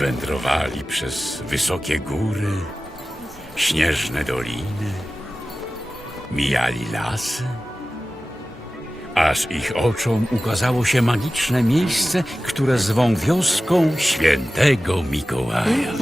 Wędrowali przez wysokie góry, śnieżne doliny, mijali lasy, aż ich oczom ukazało się magiczne miejsce, które zwą wioską świętego Mikołaja.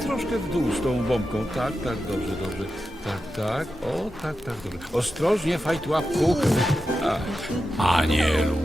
I troszkę w dół z tą bombką. Tak, tak, dobrze, dobrze. Tak, tak. O, tak, tak, dobrze. Ostrożnie, fajtłapku. A. Anielu,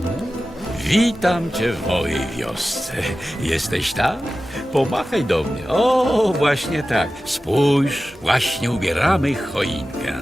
witam cię w mojej wiosce. Jesteś tam? Pomachaj do mnie. O, właśnie tak. Spójrz, właśnie ubieramy choinkę.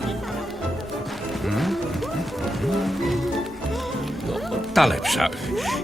No, ta lepsza.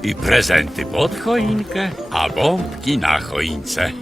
I prezenty pod choinkę, a bombki na choince.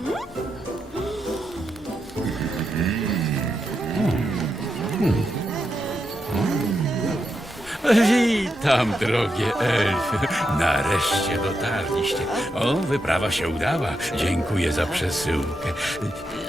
Witam, drogie elfy. Nareszcie dotarliście. O, wyprawa się udała. Dziękuję za przesyłkę.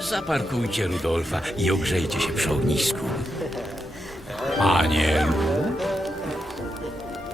Zaparkujcie Rudolfa i ogrzejcie się przy ognisku. Anielu,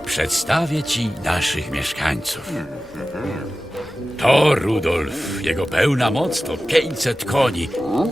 przedstawię ci naszych mieszkańców. To Rudolf. Jego pełna moc to 500 koni.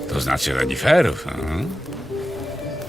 To znaczy reniferów.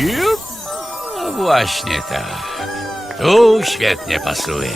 Jup. No właśnie tak. Tu świetnie pasuje.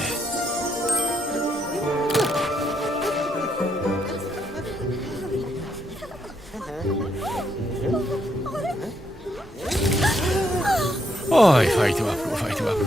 Oj, fajty łapku, fajty łapku.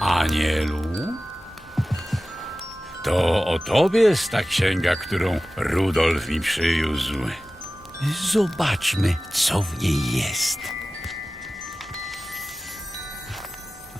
Anielu? Tobie jest ta księga, którą Rudolf mi przywiózł. Zobaczmy, co w niej jest.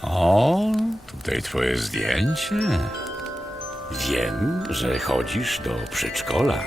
O, tutaj twoje zdjęcie. Wiem, że chodzisz do przedszkola.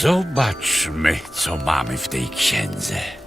Zobaczmy, co mamy w tej księdze.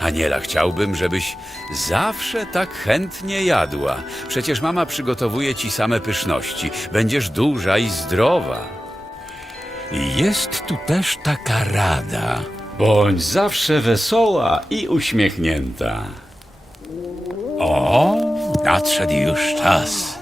Aniela, chciałbym, żebyś zawsze tak chętnie jadła. Przecież mama przygotowuje ci same pyszności. Będziesz duża i zdrowa. Jest tu też taka rada. Bądź zawsze wesoła i uśmiechnięta. O, nadszedł już czas.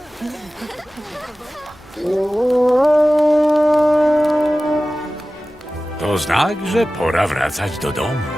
To znak, że pora wracać do domu.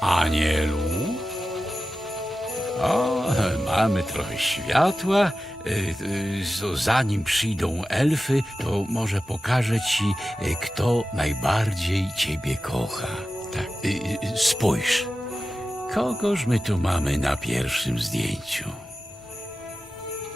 Anielu? O, mamy trochę światła. Y, y, Zanim przyjdą elfy, to może pokażę ci, y, kto najbardziej ciebie kocha. Tak, spójrz. Kogoż my tu mamy na pierwszym zdjęciu?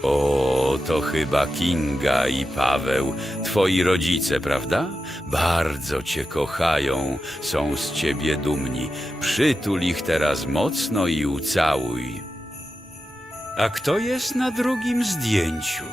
O, to chyba Kinga i Paweł, twoi rodzice, prawda? Bardzo cię kochają, są z ciebie dumni. Przytul ich teraz mocno i ucałuj. A kto jest na drugim zdjęciu?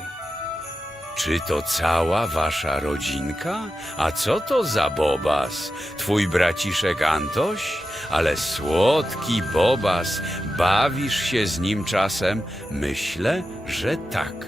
Czy to cała wasza rodzinka? A co to za Bobas? Twój braciszek Antoś? Ale słodki Bobas, bawisz się z nim czasem? Myślę, że tak.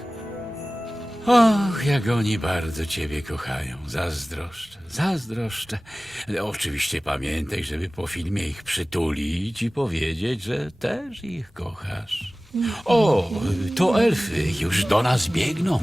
Och, jak oni bardzo ciebie kochają. Zazdroszczę, zazdroszczę. Oczywiście pamiętaj, żeby po filmie ich przytulić i powiedzieć, że też ich kochasz. O, to elfy już do nas biegną.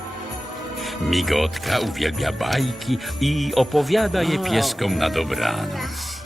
Migotka uwielbia bajki i opowiada je pieskom na dobranoc.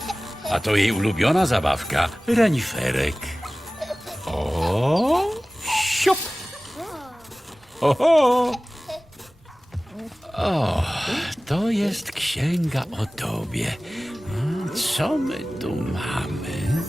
A to jej ulubiona zabawka reniferek. O, siup! Oho! O, to jest księga o tobie. A, Co my tu mamy?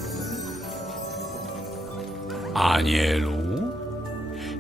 Anielu,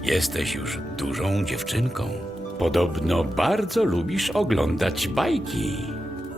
jesteś już dużą dziewczynką. Podobno bardzo lubisz oglądać bajki.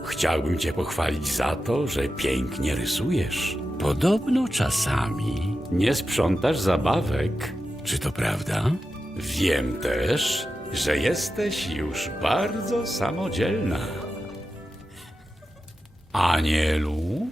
Chciałbym cię pochwalić za to, że pięknie rysujesz. Podobno czasami nie sprzątasz zabawek. Czy to prawda? Wiem też, że jesteś już bardzo samodzielna. Anielu?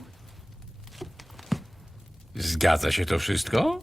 Zgadza się to wszystko?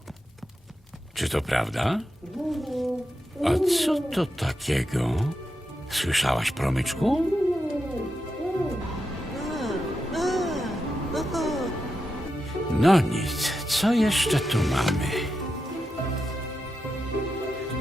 Czy to prawda? A co to takiego? Słyszałaś, promyczku? No nic, co jeszcze tu mamy?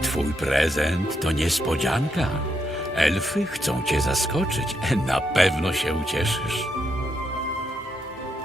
Twój prezent to niespodzianka. Elfy chcą cię zaskoczyć. Na pewno się ucieszysz.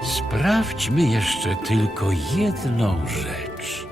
Sprawdźmy jeszcze tylko jedną rzecz.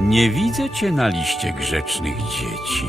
Nie widzę cię na liście grzecznych dzieci.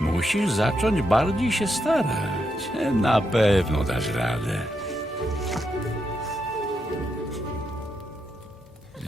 Musisz zacząć bardziej się starać. Na pewno dasz radę.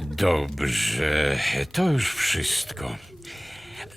Dobrze, to już wszystko.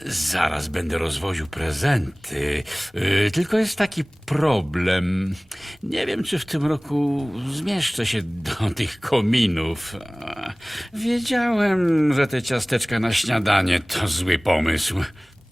Zaraz będę rozwoził prezenty. Yy, Tylko jest taki problem. Nie wiem, czy w tym roku zmieszczę się do tych kominów. A, Wiedziałem, że te ciasteczka na śniadanie to zły pomysł.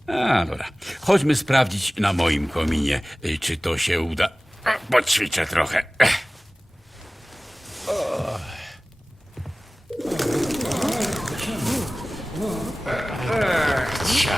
A, dobra. Chodźmy sprawdzić na moim kominie, yy, czy to się uda. A, Poćwiczę trochę. Ech.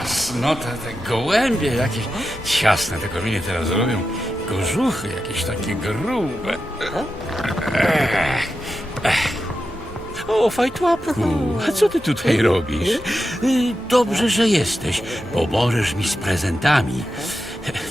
Ciasno, te, gołębie jakieś ciasne, te kominie teraz robią kożuchy jakieś takie grube. O, fajtłapku, a co ty tutaj robisz? Dobrze, że jesteś. Pomożesz mi z prezentami.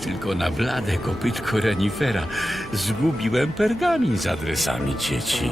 Tylko na blade kopytko renifera zgubiłem pergamin z adresami dzieci.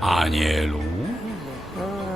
Anielu?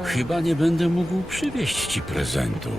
Chyba nie będę mógł przywieźć ci prezentów.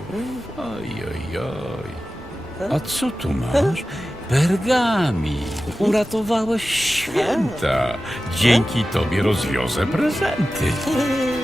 Oj, oj, oj. A co tu masz? Pergamin. Uratowałeś święta. Dzięki tobie rozwiozę prezenty.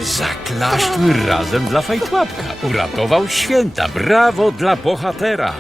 Zaklaszczmy razem dla fajtłapka. Uratował święta. Brawo dla bohatera.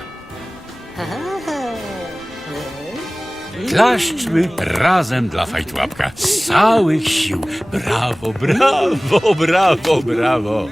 Klaszczmy razem dla fajtłapka. Z całych sił. Brawo, brawo, brawo, brawo.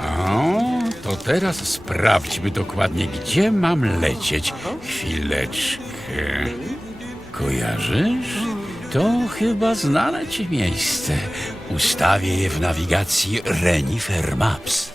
O, to teraz sprawdźmy dokładnie, gdzie mam lecieć. Chwileczkę. Kojarzysz? To chyba znane ci miejsce. Ustawię je w nawigacji Renifer Maps.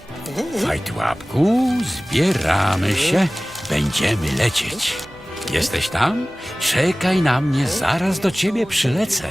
Fajtłapku, zbieramy się. Będziemy lecieć. Jesteś tam? Czekaj na mnie, zaraz do ciebie przylecę.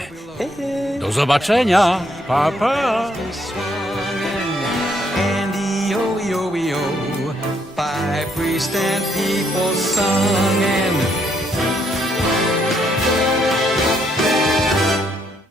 Do zobaczenia. Pa, pa. Priest and people sung